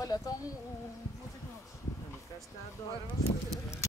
Olha, estão os músicos. Cá está a Dora.